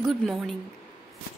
Good morning.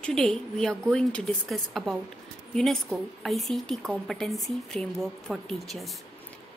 Today we are going to discuss about UNESCO ICT competency framework for teachers.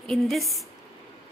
In this,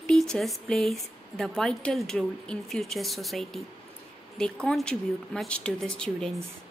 teachers plays the vital role in future society. They contribute much to the students.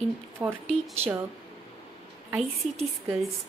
In for teacher, ICT skills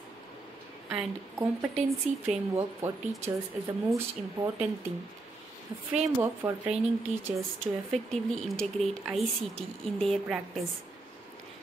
and competency framework for teachers is the most important thing. A framework for training teachers to effectively integrate ICT in their practice.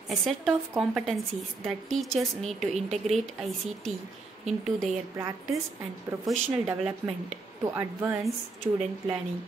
A set of competencies that teachers need to integrate ICT into their practice and professional development to advance student learning.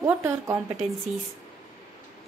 What are competencies?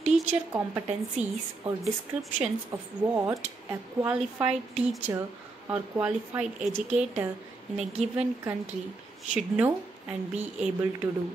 Teacher competencies are descriptions of what a qualified teacher or qualified educator in a given country should know and be able to do.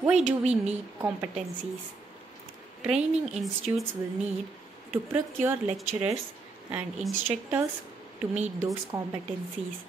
Why do we need competencies? Training institutes will need to procure lecturers and instructors to meet those competencies.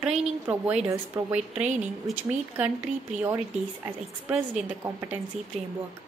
Training providers provide training which meet country priorities as expressed in the competency framework.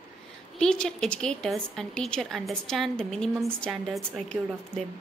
Teacher educators and teacher understand the minimum standards required of them.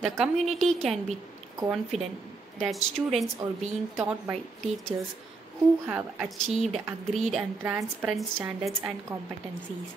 The community can be confident that students are being taught by teachers who have achieved agreed and transparent standards and competencies.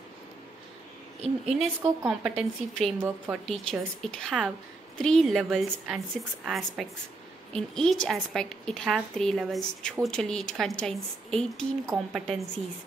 In UNESCO competency framework for teachers, it have three levels and six aspects. In each aspect, it have three levels. Totally, it contains 18 competencies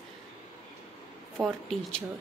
for teachers.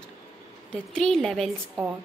The three levels are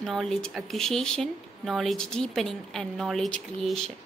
knowledge acquisition, knowledge deepening, and knowledge creation.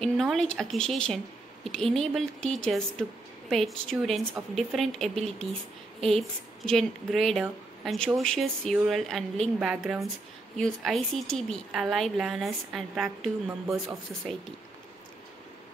In knowledge acquisition, it enables teachers to pet students of different abilities, apes, gender, and social, rural, and link backgrounds use ICT be alive learners and practical members of society.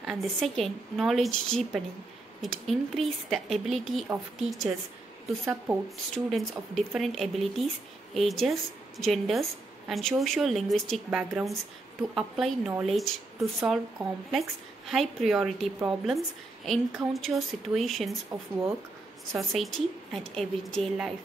And the second, knowledge deepening. It increases the ability of teachers to support students of different abilities, ages, genders, and social linguistic backgrounds to apply knowledge to solve complex, high priority problems, encounter situations of work, society, and everyday life.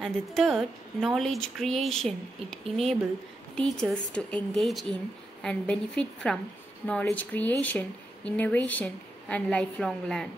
And the third, knowledge creation. It enables teachers to engage in and benefit from knowledge creation, innovation, and lifelong learning.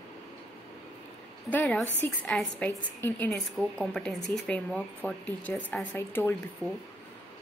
There are six aspects in UNESCO competencies framework for teachers as I told before.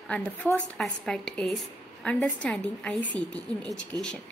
And the first aspect is understanding ICT in education.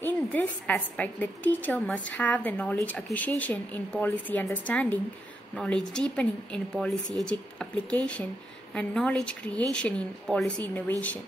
In this aspect, the teacher must have the knowledge acquisition in policy understanding, knowledge deepening in policy application, and knowledge creation in policy innovation.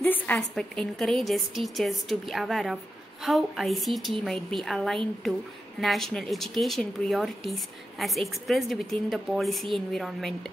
This aspect encourages teachers to be aware of how ICT might be aligned to national education priorities as expressed within the policy environment.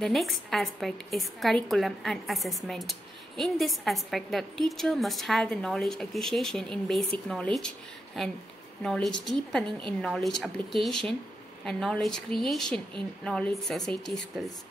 The next aspect is curriculum and assessment. In this aspect, the teacher must have the knowledge acquisition in basic knowledge and knowledge deepening in knowledge application and knowledge creation in knowledge society skills.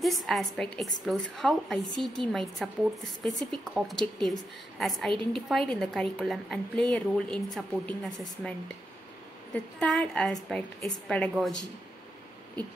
This aspect explores how ICT might support the specific objectives as identified in the curriculum and play a role in supporting assessment. The third aspect is pedagogy. It,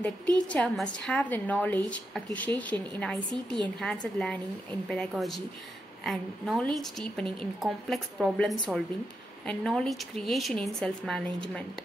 the teacher must have the knowledge acquisition in ICT enhanced learning in pedagogy and knowledge deepening in complex problem solving and knowledge creation in self management.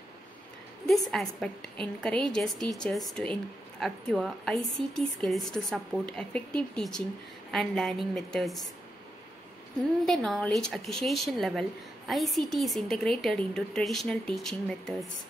This aspect encourages teachers to acquire ICT skills to support effective teaching and learning methods. In the knowledge acquisition level, ICT is integrated into traditional teaching methods.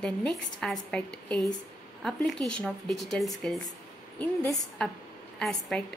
The next aspect is application of digital skills. In this aspect,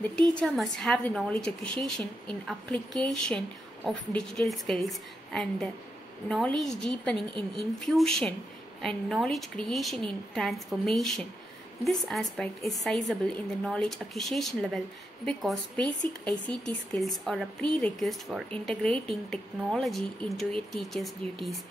the teacher must have the knowledge acquisition in application of digital skills and knowledge deepening in infusion and knowledge creation in transformation. This aspect is sizable in the knowledge acquisition level because basic ICT skills are a prerequisite for integrating technology into a teacher's duties.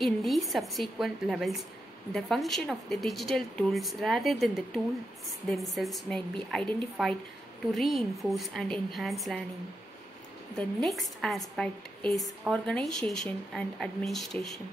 In these subsequent levels, the function of the digital tools rather than the tools themselves might be identified to reinforce and enhance learning. The next aspect is organization and administration.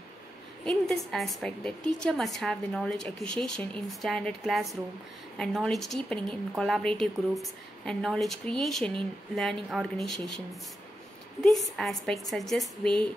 In this aspect, the teacher must have the knowledge acquisition in standard classroom and knowledge deepening in collaborative groups and knowledge creation in learning organizations. This aspect suggests ways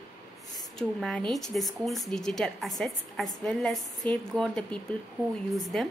to manage the school's digital assets as well as safeguard the people who use them.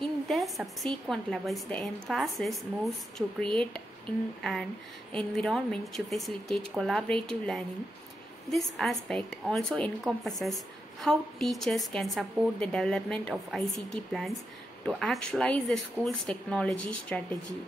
In the subsequent levels, the emphasis moves to creating an environment to facilitate collaborative learning. This aspect also encompasses how teachers can support the development of ICT plans to actualize the school's technology strategy.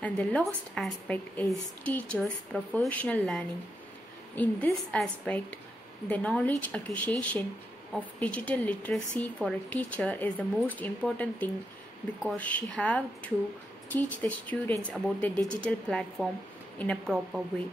And the last aspect is teachers' professional learning. In this aspect, the knowledge acquisition of digital literacy for a teacher is the most important thing because she have to teach the students about the digital platform in a proper way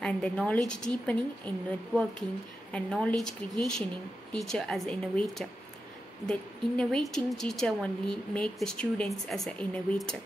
and the knowledge deepening in networking and knowledge creation in teacher as innovator. The innovating teacher only make the students as an innovator.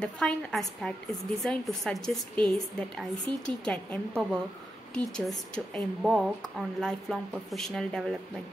The final aspect is designed to suggest ways that ICT can empower teachers to embark on lifelong professional development.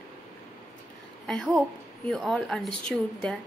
I hope you all understood the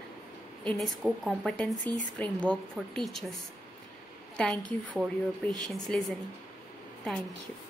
UNESCO competencies framework for teachers. Thank you for your patience listening. Thank you.